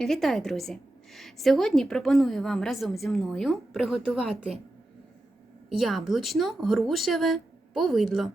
Вітаю, друзі! Сьогодні пропоную вам разом зі мною приготувати яблучно-грушеве повидло.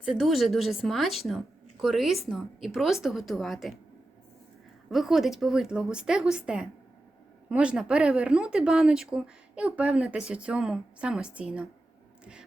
Це дуже-дуже смачно, корисно і просто готувати. Виходить повидло густе-густе. Можна перевернути баночку і впевнитись у цьому самостійно.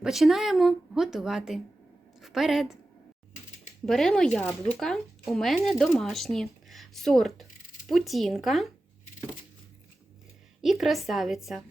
Починаємо готувати. Вперед! Беремо яблука, у мене домашні, сорт путінка і красавиця.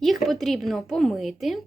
Їх потрібно помити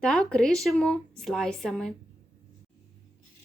та кришимо слайсами.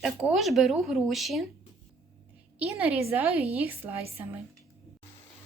Також беру груші і нарізаю їх слайсами.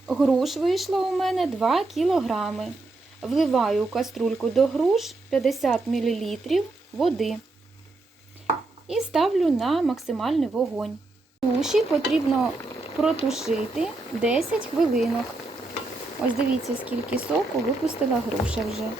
Груш вийшло у мене 2 кілограми. Вливаю у каструльку до груш 50 мл води і ставлю на максимальний вогонь. Груші потрібно протушити 10 хвилинок. Ось дивіться, скільки соку випустила груша вже.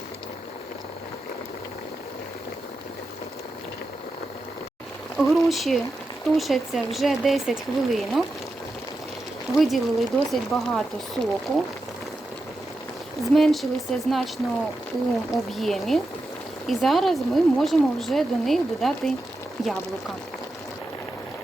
Груші тушаться вже 10 хвилинок. Виділили досить багато соку, зменшилися значно у об'ємі. І зараз ми можемо вже до них додати яблука.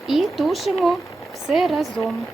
І тушимо все разом.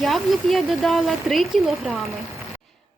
Яблук я додала 3 кілограми.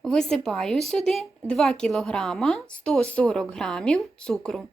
Висипаю сюди 2 кілограма 140 грамів цукру.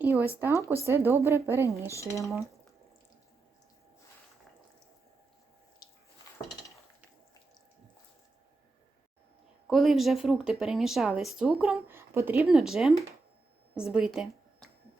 І ось так усе добре перемішуємо. Коли вже фрукти перемішали з цукром, потрібно джем збити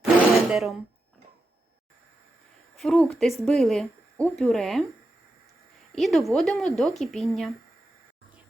блендером. Фрукти збили у пюре і доводимо до кипіння.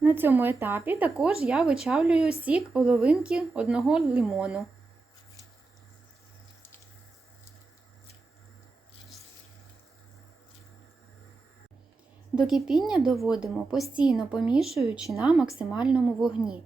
На цьому етапі також я вичавлюю сік половинки одного лимону. До кипіння доводимо, постійно помішуючи на максимальному вогні.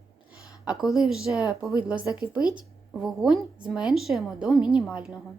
А коли вже повидло закипить, вогонь зменшуємо до мінімального.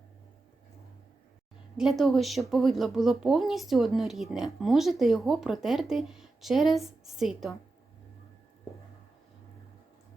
Для того, щоб повидло було повністю однорідне, можете його протерти через сито.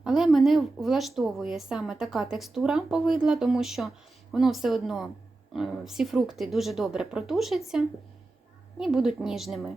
Але мене влаштовує саме така текстура повидла, тому що воно все одно, е, всі фрукти дуже добре протушаться і будуть ніжними.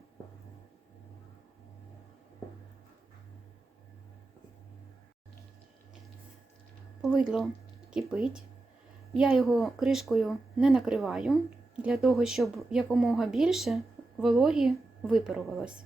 Повидло кипить. Я його кришкою не накриваю, для того, щоб якомога більше вологі випарувалось.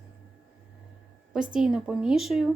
Постійно помішую,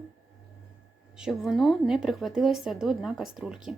щоб воно не прихватилося до дна каструльки.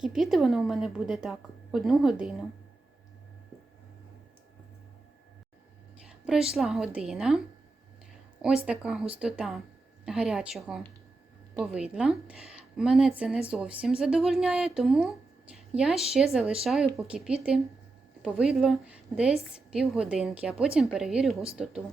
Кипіти воно у мене буде так одну годину. Пройшла година. Ось така густота гарячого повидла. Мене це не зовсім задовольняє, тому я ще залишаю покипіти повидло десь півгодинки, а потім перевірю густоту.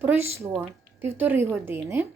Пройшло півтори години.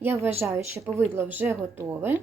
Я вважаю, що повидло вже готове.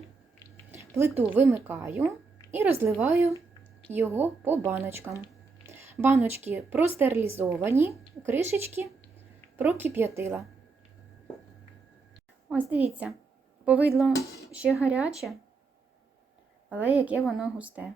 Плиту вимикаю і розливаю його по баночкам. Баночки простерилізовані, кришечки прокип'ятила. Ось дивіться, повидло ще гаряче, але яке воно густе.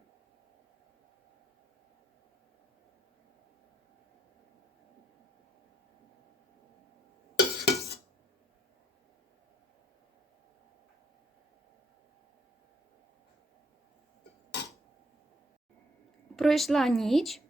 Пройшла ніч,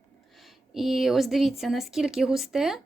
і ось дивіться, наскільки густе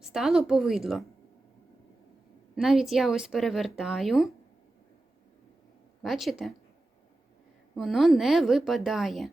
стало повидло. Навіть я ось перевертаю, бачите? Воно не випадає.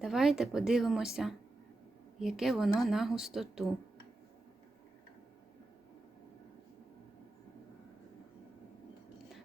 Давайте подивимося, яке воно на густоту.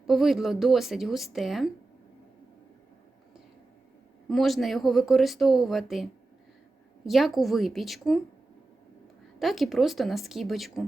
Повидло досить густе. Можна його використовувати як у випічку, так і просто на скибочку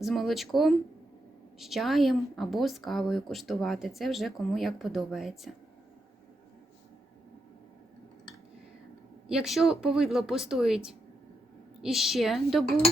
з молочком з чаєм або з кавою куштувати. Це вже кому як подобається. Якщо повидло постоїть іще добу,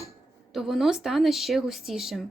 то воно стане ще густішим.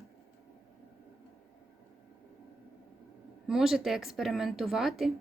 Можете експериментувати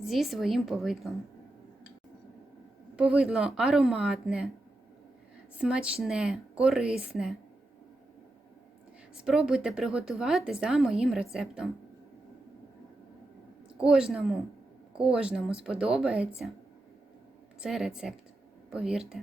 зі своїм повидлом. Повидло ароматне, смачне, корисне. Спробуйте приготувати за моїм рецептом. Кожному, кожному сподобається цей рецепт, повірте.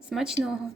Смачного!